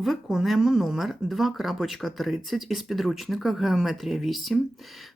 Виконуємо номер 2.30 із підручника Геометрія 8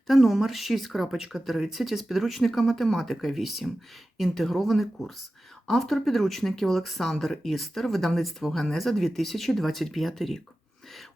та номер 6.30 із підручника Математика 8. Інтегрований курс. Автор підручників Олександр Істер, видавництво Генеза 2025 рік.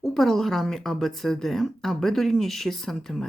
У паралограмі ABCD АБ дорівнює 6 см,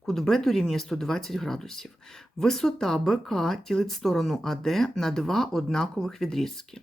кут Б дорівнює 120 градусів. Висота БК ділить сторону АД на два однакових відрізки.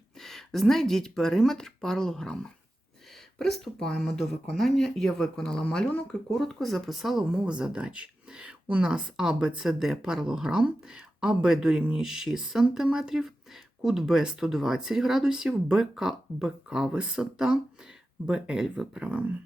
Знайдіть периметр паралограма. Приступаємо до виконання. Я виконала малюнок і коротко записала умови задачі. У нас ABCD паралограм, АБ дорівнює 6 см, кут Б 120 градусів, БК, БК висота, БЛ виправимо.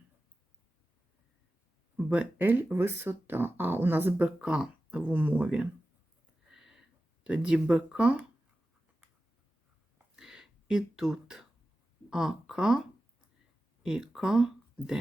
БЛ висота. А, у нас БК в умові. Тоді БК і тут АК і КД.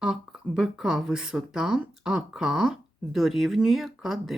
АК, БК висота, АК дорівнює КД.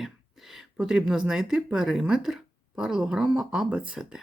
Потрібно знайти периметр паралограма АБЦД.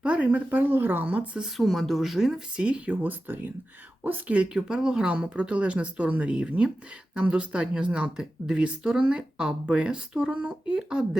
Периметр паралограма це сума довжин всіх його сторін. Оскільки у паралограму протилежні сторони рівні, нам достатньо знати дві сторони АБ сторону і АД.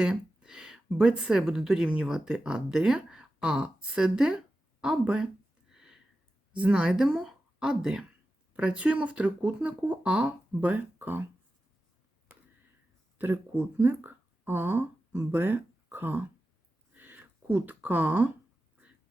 БЦ буде дорівнювати АД, а СД АБ. Знайдемо АД. Працюємо в трикутнику АБК. Трикутник АБК. Кут К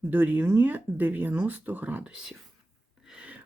дорівнює 90 градусів.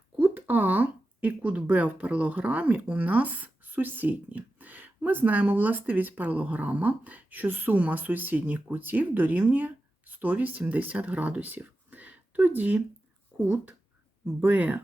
Кут А і кут Б в паралограмі у нас сусідні. Ми знаємо властивість паралограма, що сума сусідніх кутів дорівнює 180 градусів. Тоді кут БАД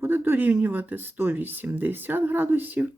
буде дорівнювати 180 градусів,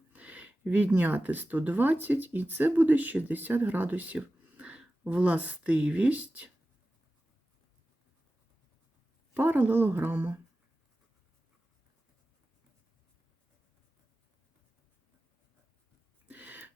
відняти 120, і це буде 60 градусів. Властивість паралелограму.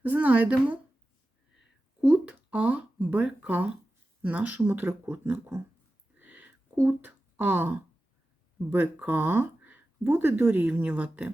Знайдемо кут АБК нашому трикутнику. Кут АБК буде дорівнювати.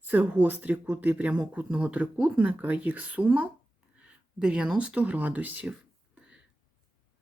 Це гострі кути прямокутного трикутника, їх сума 90 градусів.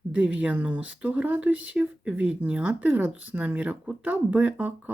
90 градусів відняти градусна міра кута БАК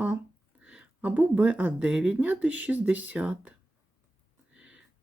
або БАД відняти 60.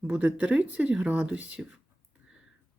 Буде 30 градусів.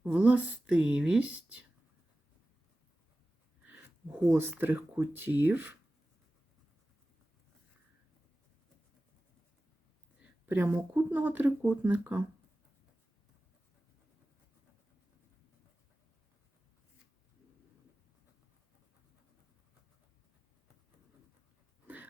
Властивість гострих кутів прямокутного трикутника.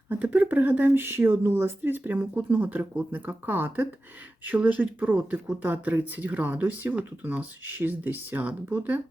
А тепер пригадаємо ще одну властивість прямокутного трикутника. Катет, що лежить проти кута 30 градусів, отут у нас 60 буде,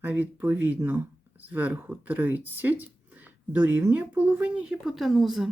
а відповідно зверху 30, дорівнює половині гіпотенузи.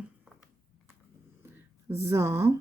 За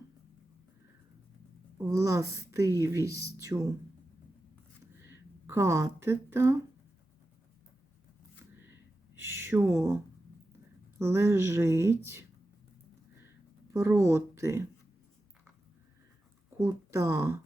властивістю катета, що лежить проти кута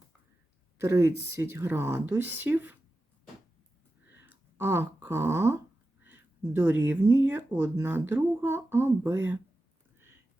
30 градусів, АК дорівнює 1 друга АБ.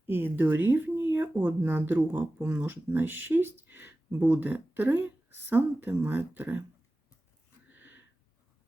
І дорівнює 1 друга помножити на 6 буде 3 сантиметри.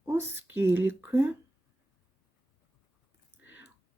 Оскільки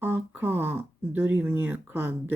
АК дорівнює КД,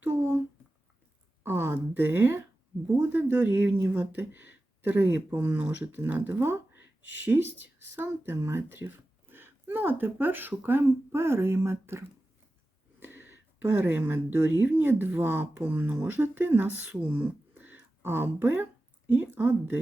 то АД буде дорівнювати 3 помножити на 2 6 сантиметрів. Ну, а тепер шукаємо периметр. Периметр дорівнює 2 помножити на суму АБ і АД.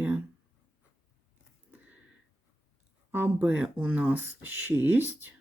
АБ у нас 6,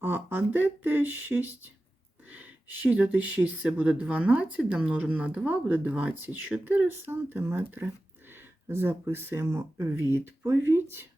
а АД теж 6. 6 додати 6 це буде 12, домножимо на 2 буде 24 сантиметри. Записуємо відповідь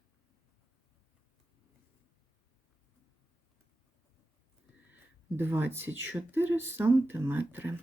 24 сантиметри.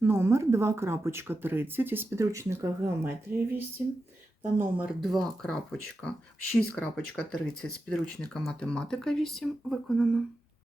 Номер 2.30 із підручника Геометрія 8 та номер 2.6.30 з підручника Математика 8 виконано.